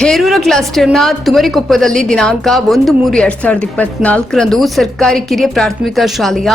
ಹೇರೂರ ಕ್ಲಸ್ಟರ್ನ ತುಮರಿಕೊಪ್ಪದಲ್ಲಿ ದಿನಾಂಕ ಒಂದು ಮೂರು ಎರಡ್ ಸಾವಿರದ ಇಪ್ಪತ್ನಾಲ್ಕರಂದು ಸರ್ಕಾರಿ ಕಿರಿಯ ಪ್ರಾಥಮಿಕ ಶಾಲೆಯ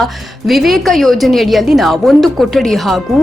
ವಿವೇಕ ಯೋಜನೆಯಡಿಯಲ್ಲಿನ ಒಂದು ಕೊಠಡಿ ಹಾಗೂ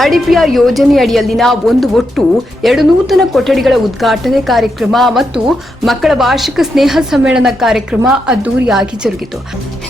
ಆರ್ಡಿಪಿಆರ್ ಯೋಜನೆಯಡಿಯಲ್ಲಿನ ಒಂದು ಒಟ್ಟು ಎರಡು ನೂತನ ಕೊಠಡಿಗಳ ಉದ್ಘಾಟನೆ ಕಾರ್ಯಕ್ರಮ ಮತ್ತು ಮಕ್ಕಳ ವಾರ್ಷಿಕ ಸ್ನೇಹ ಸಮ್ಮೇಳನ ಕಾರ್ಯಕ್ರಮ ಅದ್ದೂರಿಯಾಗಿ ಜರುಗಿತು.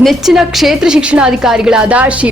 ನೆಚ್ಚಿನ ಕ್ಷೇತ್ರ ಶಿಕ್ಷಣಾಧಿಕಾರಿಗಳಾದ ಶ್ರೀ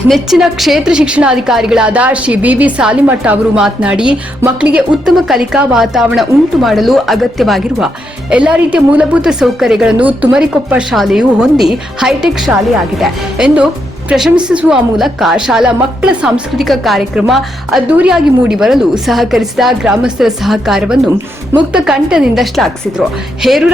ನೆಚ್ಚಿನ ಕ್ಷೇತ್ರ ಶಿಕ್ಷಣಾಧಿಕಾರಿಗಳಾದ ಶ್ರೀ ಬಿವಿ ಸಾಲಿಮಠ ಅವರು ಮಾತನಾಡಿ, ಮಕ್ಕಳಿಗೆ ಉತ್ತಮ ಕಲಿಕಾ ವಾತಾವರಣ ಉಂಟು ಮಾಡಲು ಅಗತ್ಯವಾಗಿರುವ ಎಲ್ಲಾ ರೀತಿಯ ಮೂಲಭೂತ ಸೌಕರ್ಯಗಳನ್ನು ತುಮರಿಕೊಪ್ಪ ಶಾಲೆಯು ಹೊಂದಿ ಹೈಟೆಕ್ ಶಾಲೆಯಾಗಿದೆ ಎಂದು ಪ್ರಶಂಸಿಸುವ ಮೂಲಕ ಶಾಲಾ ಮಕ್ಕಳ ಸಾಂಸ್ಕೃತಿಕ ಕಾರ್ಯಕ್ರಮ ಅದ್ದೂರಿಯಾಗಿ ಮೂಡಿಬರಲು ಸಹಕರಿಸಿದ ಗ್ರಾಮಸ್ಥರ ಸಹಕಾರವನ್ನು ಮುಕ್ತ ಕಂಠದಿಂದ ಶ್ಲಾಘಿಸಿದರು. ಹೇರೂರ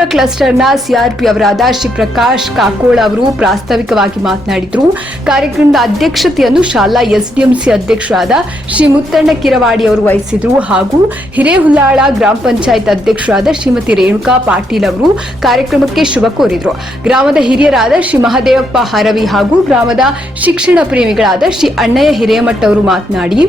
ಕ್ಲಸ್ಟರ್ನ ಸಿಆರ್ಪಿ ಅವರಾದ ಶ್ರೀ ಪ್ರಕಾಶ್ ಕಾಕೋಳ ಅವರು ಪ್ರಾಸ್ತಾವಿಕವಾಗಿ ಮಾತನಾಡಿದರು. ಕಾರ್ಯಕ್ರಮದ ಅಧ್ಯಕ್ಷತೆಯನ್ನು ಶಾಲಾ ಎಸ್ಡಿಎಂಸಿ ಅಧ್ಯಕ್ಷರಾದ ಶ್ರೀ ಮುತ್ತಣ್ಣ ಕಿರವಾಡಿ ಅವರು ವಹಿಸಿದರು ಹಾಗೂ ಹಿರೇಹುಲ್ಲಾಳ ಗ್ರಾಮ ಪಂಚಾಯತ್ ಅಧ್ಯಕ್ಷರಾದ ಶ್ರೀಮತಿ ರೇಣುಕಾ ಪಾಟೀಲ್ ಅವರು ಕಾರ್ಯಕ್ರಮಕ್ಕೆ ಶುಭ ಕೋರಿದರು. ಗ್ರಾಮದ ಹಿರಿಯರಾದ ಶ್ರೀ ಮಹದೇವಪ್ಪ ಹರವಿ ಹಾಗೂ ಗ್ರಾಮದ ಶಿಕ್ಷಣ ಪ್ರೇಮಿಗಳಾದ ಶ್ರೀ ಅಣ್ಣಯ್ಯ ಹಿರೇಮಠ ಅವರು ಮಾತನಾಡಿ,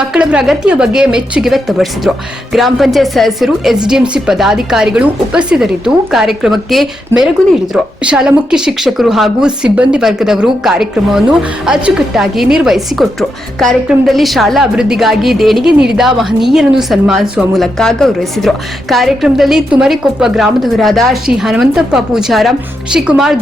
ಮಕ್ಕಳ ಪ್ರಗತಿಯ ಬಗ್ಗೆ ಮೆಚ್ಚುಗೆ ವ್ಯಕ್ತಪಡಿಸಿದರು. ಗ್ರಾಮ ಪಂಚಾಯತ್ ಸದಸ್ಯರು, ಎಸ್ಡಿಎಂಸಿ ಪದಾಧಿಕಾರಿಗಳು ಉಪಸ್ಥಿತರಿದ್ದು ಕಾರ್ಯಕ್ರಮಕ್ಕೆ ಮೆರಗು ನೀಡಿದರು. ಶಾಲಾ ಮುಖ್ಯ ಶಿಕ್ಷಕರು ಹಾಗೂ ಸಿಬ್ಬಂದಿ ವರ್ಗದವರು ಕಾರ್ಯಕ್ರಮವನ್ನು ಅಚ್ಚುಕಟ್ಟಾಗಿ ನಿರ್ವಹಿಸಿಕೊಟ್ರು. ಕಾರ್ಯಕ್ರಮದಲ್ಲಿ ಶಾಲಾ ಅಭಿವೃದ್ಧಿಗಾಗಿ ದೇಣಿಗೆ ನೀಡಿದ ಮಹನೀಯರನ್ನು ಸನ್ಮಾನಿಸುವ ಮೂಲಕ ಗೌರವಿಸಿದರು. ಕಾರ್ಯಕ್ರಮದಲ್ಲಿ ತುಮರಿಕೊಪ್ಪ ಗ್ರಾಮದವರಾದ ಶ್ರೀ ಹನುಮಂತಪ್ಪ ಪೂಜಾರ ಶ್ರೀ ಕುಮಾರ್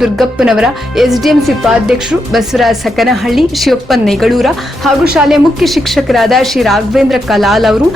ದುರ್ಗಪ್ಪನವರ, ಎಸ್ಡಿಎಂಸಿ ಉಪಾಧ್ಯಕ್ಷರು ಬಸವರಾಜ ಸಕನಹಳ್ಳಿ ಶಿವಪ್ಪನ್ ನೆಗಳೂರ ಹಾಗೂ ಶಾಲೆಯ ಮುಖ್ಯ ಶಿಕ್ಷಕರಾದ ಶ್ರೀ ರಾಘವೇಂದ್ರ ಕಲಾಲ್ ಅವರು.